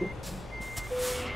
うん。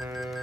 Mm-hmm.